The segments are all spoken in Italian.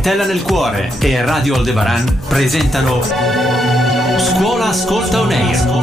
Stella nel cuore e Radio Aldebaran presentano Scuola Ascolta On Air. Ed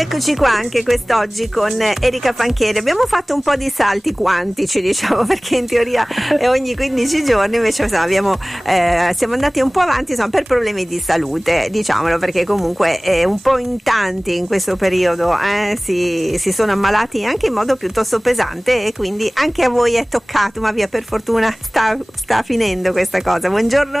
eccoci qua anche quest'oggi con Erika Panchieri. Abbiamo fatto un po' di salti quantici, diciamo, perché in teoria è ogni 15 giorni, invece insomma, abbiamo, eh, siamo andati un po' avanti insomma, per problemi di salute, diciamolo, perché comunque eh, un po' in tanti in questo periodo eh, si, si, sono ammalati anche in modo piuttosto pesante e quindi anche a voi è toccato, ma via per fortuna sta, sta finendo questa cosa. Buongiorno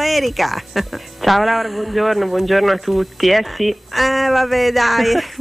Erika. Ciao Laura, buongiorno, buongiorno a tutti. Eh sì. Eh vabbè dai,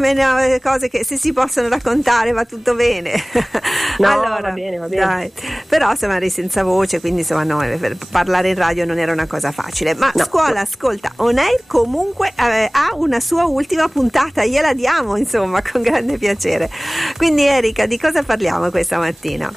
cose che se si possono raccontare va tutto bene. No, allora, va bene, va bene. Dai. Però insomma eri senza voce, quindi insomma no, per parlare in radio non era una cosa facile. Ma no, scuola, no. ascolta, On Air comunque eh, ha una sua ultima puntata, gliela diamo insomma con grande piacere. Quindi Erika, di cosa parliamo questa mattina?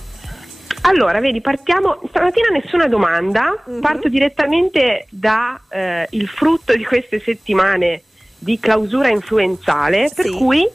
Allora, vedi, partiamo, stamattina nessuna domanda, mm-hmm. parto direttamente dal eh, frutto di queste settimane di clausura influenzale, sì. per cui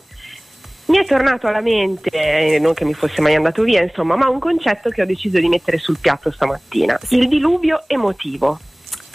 mi è tornato alla mente, eh, non che mi fosse mai andato via, insomma, ma un concetto che ho deciso di mettere sul piatto stamattina, sì. il diluvio emotivo.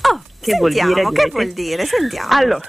Oh, che vuol dire? Che vuol dire? Sentiamo. Allora,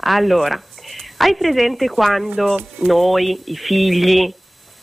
allora, hai presente quando noi, i figli,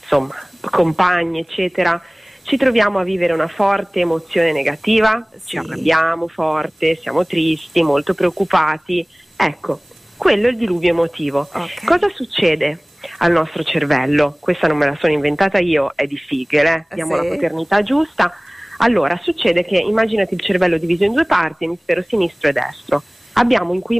insomma, compagni, eccetera, ci troviamo a vivere una forte emozione negativa, sì. ci arrabbiamo forte, siamo tristi, molto preoccupati. Ecco, quello è il diluvio emotivo. Okay. Cosa succede? al nostro cervello. Questa non me la sono inventata io, è di Figel, eh? diamo sì. la paternità giusta. Allora, succede che immaginati il cervello diviso in due parti, emisfero sinistro e destro. Abbiamo in quei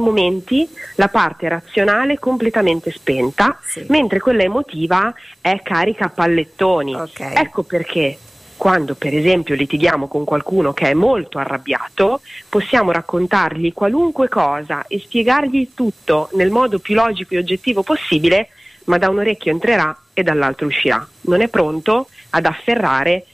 momenti la parte razionale completamente spenta, sì. mentre quella emotiva è carica a pallettoni. Okay. Ecco perché quando per esempio litighiamo con qualcuno che è molto arrabbiato, possiamo raccontargli qualunque cosa e spiegargli tutto nel modo più logico e oggettivo possibile, ma da un orecchio entrerà e dall'altro uscirà. Non è pronto ad afferrare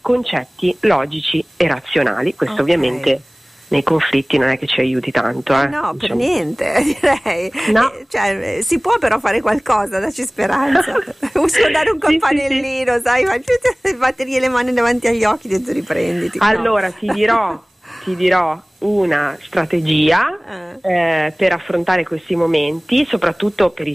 concetti logici e razionali. Questo okay. ovviamente nei conflitti non è che ci aiuti tanto. Eh? No, diciamo. per niente, direi. No. Eh, cioè, si può però fare qualcosa, dacci speranza. Uso dare un campanellino, sì, sì, sai, ma batterie le mani davanti agli occhi e tu riprenditi. Allora, no. ti dirò, ti dirò una strategia eh. Eh, per affrontare questi momenti, soprattutto per i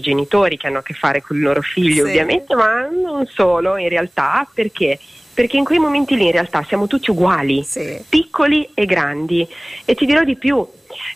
genitori che hanno a che fare con i loro figli, sì. ovviamente, ma non solo in realtà, perché perché in quei momenti lì in realtà siamo tutti uguali, sì. piccoli e grandi. E ti dirò di più,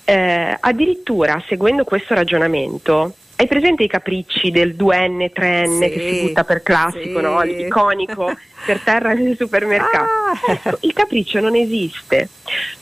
eh, addirittura seguendo questo ragionamento, hai presente i capricci del 2N, 3N sì, che si butta per classico, sì. no? l'iconico per terra nel supermercato? Ah. Ecco, il capriccio non esiste,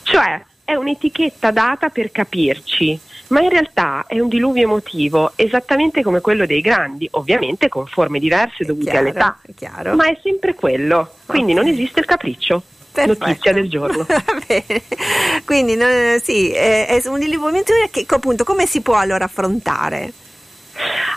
cioè è un'etichetta data per capirci ma in realtà è un diluvio emotivo esattamente come quello dei grandi, ovviamente con forme diverse è dovute chiaro, all'età, è ma è sempre quello, quindi okay. non esiste il capriccio. Perfetto. Notizia del giorno. quindi non, sì, è, è un diluvio emotivo che appunto come si può allora affrontare?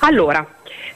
Allora,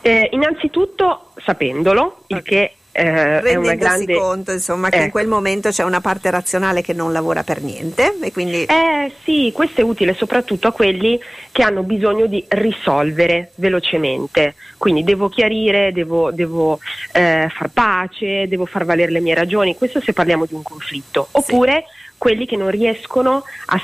eh, innanzitutto sapendolo, okay. il che eh, rendendosi grande... conto insomma, che eh. in quel momento c'è una parte razionale che non lavora per niente e quindi... Eh sì, questo è utile soprattutto a quelli che hanno bisogno di risolvere velocemente, quindi devo chiarire, devo, devo eh, far pace, devo far valere le mie ragioni, questo se parliamo di un conflitto, oppure sì quelli che non riescono a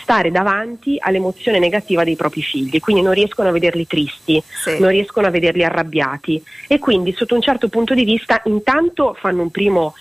stare davanti all'emozione negativa dei propri figli, quindi non riescono a vederli tristi, sì. non riescono a vederli arrabbiati e quindi sotto un certo punto di vista intanto fanno un primo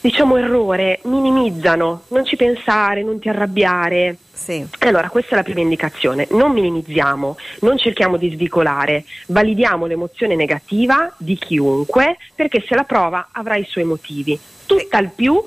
diciamo errore, minimizzano, non ci pensare, non ti arrabbiare. Sì. Allora, questa è la prima indicazione. Non minimizziamo, non cerchiamo di svicolare, validiamo l'emozione negativa di chiunque perché se la prova avrà i suoi motivi. Tutt'al più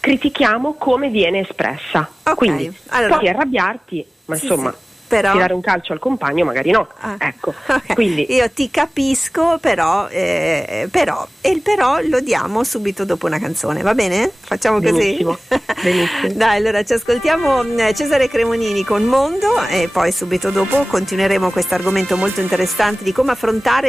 critichiamo come viene espressa. Okay. Quindi allora, puoi arrabbiarti, ma sì, insomma. Sì però... tirare un calcio al compagno magari no. Ah. Ecco. Okay. Quindi... Io ti capisco, però, eh, però, e il però lo diamo subito dopo una canzone, va bene? Facciamo così? Benissimo. Dai, allora ci ascoltiamo eh, Cesare Cremonini con Mondo e poi subito dopo continueremo questo argomento molto interessante di come affrontare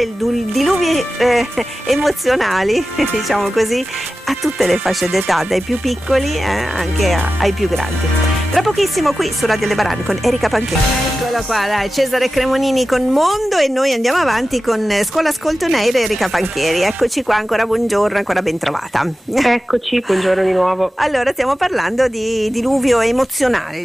il diluvio eh, emozionali, diciamo così, a tutte le fasce d'età, dai più piccoli eh, anche a, ai più grandi. Tra pochissimo qui su Radio Le Barani con Erika Panchetti. Eccolo qua, dai, Cesare Cremonini con Mondo e noi andiamo avanti con Scuola Ascolto Neire e Erika Panchieri. Eccoci qua, ancora buongiorno, ancora ben trovata. Eccoci, buongiorno di nuovo. Allora, stiamo parlando di diluvio emozionale,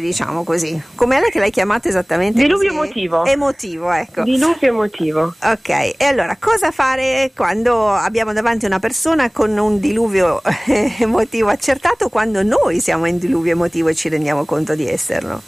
diciamo così. Com'è che l'hai chiamato esattamente? Diluvio così? emotivo. Emotivo, ecco. Diluvio emotivo. Ok, e allora cosa fare quando abbiamo davanti una persona con un diluvio emotivo accertato quando noi siamo in diluvio emotivo e ci rendiamo conto di esserlo?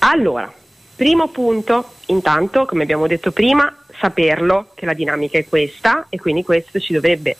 Allora, primo punto, intanto, come abbiamo detto prima, saperlo che la dinamica è questa e quindi questo ci dovrebbe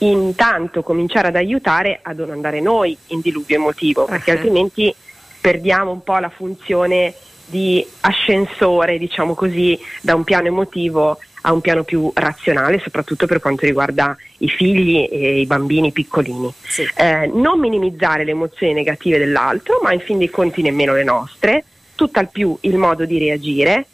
intanto cominciare ad aiutare a non andare noi in diluvio emotivo, perché Ok. altrimenti perdiamo un po' la funzione di ascensore, diciamo così, da un piano emotivo a un piano più razionale, soprattutto per quanto riguarda i figli e i bambini piccolini. Sì. Eh, non minimizzare le emozioni negative dell'altro, ma in fin dei conti nemmeno le nostre, tutt'al più il modo di reagire,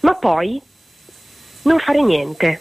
ma poi non fare niente.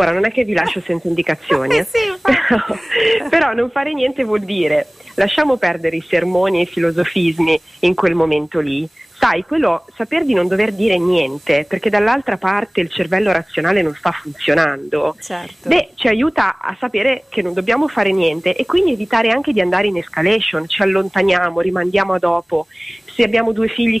Ora non è che vi lascio senza indicazioni, eh. Però, però non fare niente vuol dire lasciamo perdere i sermoni e i filosofismi in quel momento lì. Sai, quello saper di non dover dire niente, perché dall'altra parte il cervello razionale non sta funzionando. Certo. Beh, ci aiuta a sapere che non dobbiamo fare niente e quindi evitare anche di andare in escalation, ci allontaniamo, rimandiamo a dopo. Se abbiamo due figli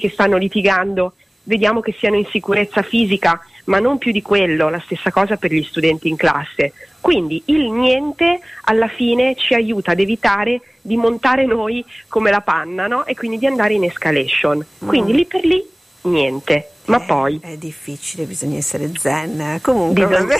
che stanno litigando, vediamo che siano in sicurezza fisica, ma non più di quello, la stessa cosa per gli studenti in classe. Quindi il niente alla fine ci aiuta ad evitare di montare noi come la panna no? e quindi di andare in escalation. Quindi Mm. lì per lì niente, ma Eh, poi È difficile, bisogna essere zen. Comunque, Bisogna-.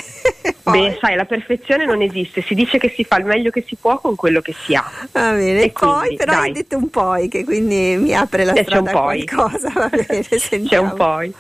Poi- Beh, sai, la perfezione non esiste, si dice che si fa il meglio che si può con quello che si ha. Va bene, E e poi quindi, però hai dai. detto un poi che quindi mi apre la Eh, c'è strada un a poi. qualcosa, va bene, C'è sentiamo. un poi,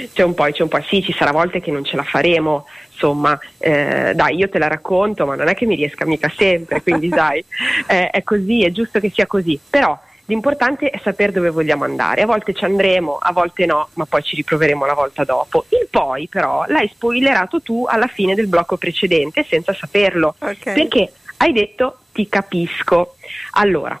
c'è un poi, c'è un poi. Sì, ci sarà volte che non ce la faremo, insomma, eh, dai, io te la racconto, ma non è che mi riesca mica sempre, quindi sai, eh, è così, è giusto che sia così. Però l'importante è sapere dove vogliamo andare. A volte ci andremo, a volte no, ma poi ci riproveremo la volta dopo. Il poi, però, l'hai spoilerato tu alla fine del blocco precedente senza saperlo. Ok. Perché hai detto ti capisco. Allora,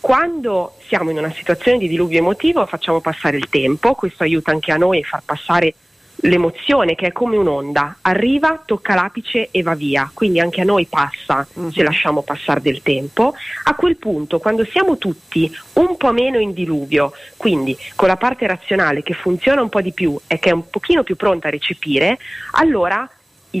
quando siamo in una situazione di diluvio emotivo facciamo passare il tempo, questo aiuta anche a noi a far passare l'emozione che è come un'onda, arriva, tocca l'apice e va via, quindi anche a noi passa se lasciamo passare del tempo. A quel punto, quando siamo tutti un po' meno in diluvio, quindi con la parte razionale che funziona un po' di più e che è un pochino più pronta a recepire, allora i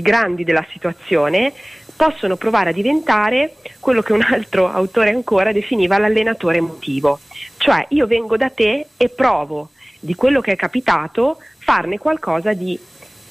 grandi della situazione possono provare a diventare quello che un altro autore ancora definiva l'allenatore emotivo. Cioè io vengo da te e provo di quello che è capitato farne qualcosa di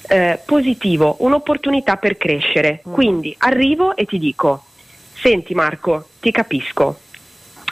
eh, positivo, un'opportunità per crescere. Quindi arrivo e ti dico, senti Marco, ti capisco.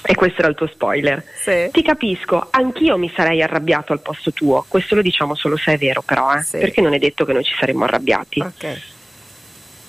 E questo era il tuo spoiler. Sì. Ti capisco, anch'io mi sarei arrabbiato al posto tuo. Questo lo diciamo solo se è vero, però, eh, Sì. perché non è detto che noi ci saremmo arrabbiati. Ok.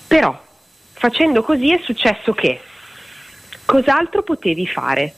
Però, facendo così è successo che cos'altro potevi fare?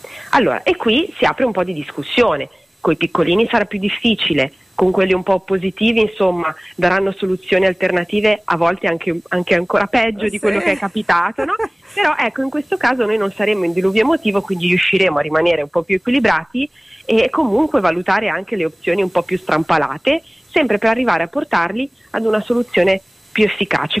Allora, e qui si apre un po' di discussione. Con i piccolini sarà più difficile, con quelli un po' positivi, insomma, daranno soluzioni alternative, a volte anche, anche ancora peggio Sì. di quello che è capitato, no? Però ecco, in questo caso noi non saremo in diluvio emotivo, quindi riusciremo a rimanere un po' più equilibrati e comunque valutare anche le opzioni un po' più strampalate, sempre per arrivare a portarli ad una soluzione più efficace,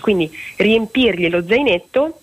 quindi riempirgli lo zainetto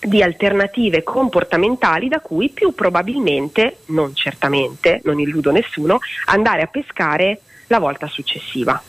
di alternative comportamentali da cui più probabilmente, non certamente, non illudo nessuno, andare a pescare la volta successiva.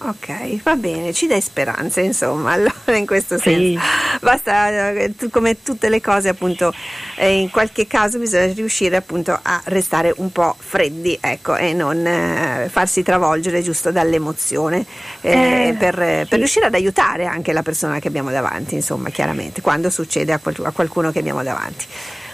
Ok, va bene, ci dai speranze, insomma, allora in questo Sì. senso. Basta, eh, come tutte le cose, appunto, eh, in qualche caso bisogna riuscire appunto a restare un po' freddi, ecco, e non eh, farsi travolgere giusto dall'emozione, eh, Eh, per, per sì. riuscire ad aiutare anche la persona che abbiamo davanti, insomma, chiaramente, quando succede a qualcuno che abbiamo davanti.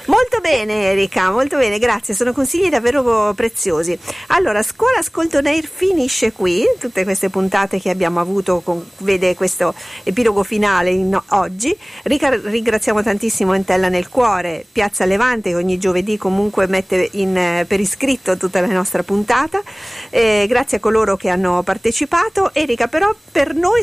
Molto bene Erika, molto bene, grazie, sono consigli davvero preziosi. Allora, Scuola Ascolto Nair finisce qui, tutte queste puntate che abbiamo avuto, con- vede questo epilogo finale in- oggi. Rica- ringraziamo tantissimo Entella nel cuore, Piazza Levante che ogni giovedì comunque mette in, per iscritto tutta la nostra puntata. Eh, grazie a coloro che hanno partecipato. Erika, però per noi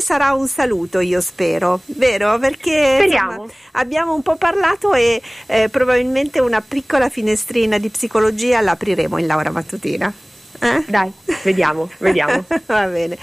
sarà un saluto, io spero, vero? Perché Speriamo. abbiamo un po' parlato e eh, probabilmente una piccola finestrina di psicologia l'apriremo in Laura Mattutina. Eh? Dai, vediamo, vediamo. Va bene.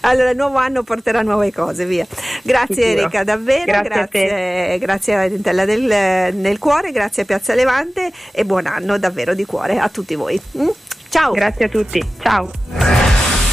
Allora, il nuovo anno porterà nuove cose, via. Grazie Sicuro. Erika, davvero. Grazie, grazie, a grazie a Dentella del, nel cuore, grazie a Piazza Levante e buon anno davvero di cuore a tutti voi. Mm? Ciao. Grazie a tutti. Ciao.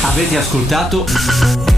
Avete ascoltato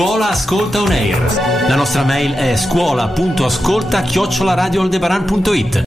Scuola Ascolta On Air. La nostra mail è scuola.ascolta-radioaldebaran.it